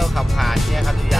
เราขับผ่านเนี่ยครับทุกอย่าง